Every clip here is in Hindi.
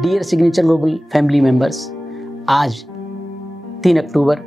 Dear signature global family members आज तीन अक्टूबर,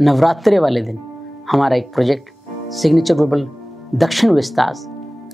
नवरात्रे वाले दिन हमारा एक प्रोजेक्ट सिग्नेचर ग्लोबल दक्षिण विस्तार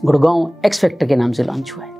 गुड़गांव एक्स फैक्टर के नाम से लॉन्च हुआ है।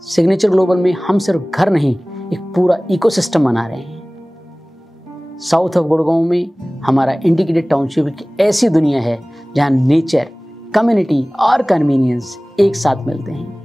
सिग्नेचर ग्लोबल में हम सिर्फ़ घर नहीं, एक पूरा इकोसिस्टम बना रहे हैं। साउथ ऑफ़ गुड़गांव में हमारा इंडिकेटेड टाउनशिप एक ऐसी दुनिया है जहाँ नेचर कम्युनिटी और कन्वीनियंस एक साथ मिलते हैं।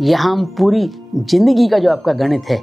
यहाँ हम पूरी ज़िंदगी का जो आपका गणित है,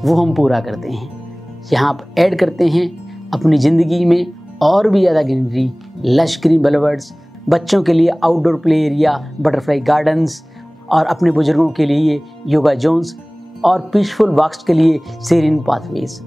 वो हम पूरा करते हैं। यहाँ आप ऐड करते हैं अपनी ज़िंदगी में और भी ज़्यादा ग्रीनरी लश ग्रीन बलवर्ड्स बच्चों के लिए outdoor play area butterfly gardens और अपने बुज़ुर्गों के लिए योगा जोन्स और पीसफुल वॉक्स के लिए सेरिन पाथवेज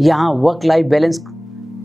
यहाँ work life balance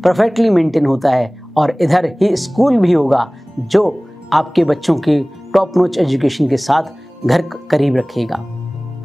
perfectly maintain होता है और इधर ही स्कूल भी होगा, जो आपके बच्चों के टॉप नोच एजुकेशन के साथ घर करीब रखेगा।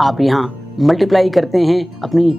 आप यहाँ मल्टीप्लाई करते हैं अपनी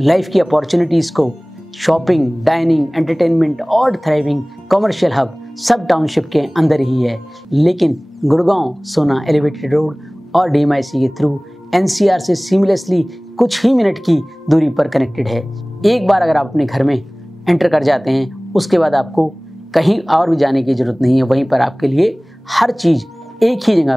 लाइफ की अपॉर्चुनिटीज़ को। शॉपिंग डाइनिंग एंटरटेनमेंट और थ्राइविंग कमर्शियल हब सब टाउनशिप के अंदर ही है। लेकिन गुड़गांव, सोना एलिवेटेड रोड और डीएमआईसी के थ्रू एनसीआर से सीमलेसली कुछ ही मिनट की दूरी पर कनेक्टेड है। एक बार अगर आप अपने घर में एंटर कर जाते हैं, उसके बाद आपको कहीं और भी जाने की ज़रूरत नहीं है। वहीं पर आपके लिए हर चीज़ एक ही जगह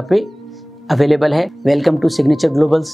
पे अवेलेबल है। Welcome to signature global's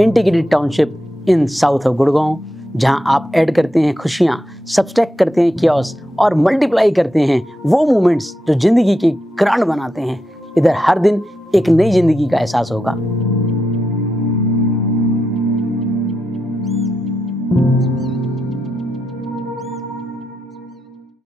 integrated township in south of Gurgaon जहाँ आप ऐड करते हैं खुशियाँ सब्सट्रैक्ट करते हैं क्योस और मल्टीप्लाई करते हैं वो मोमेंट्स जो ज़िंदगी के ग्रांड बनाते हैं। इधर हर दिन एक नई ज़िंदगी का एहसास होगा।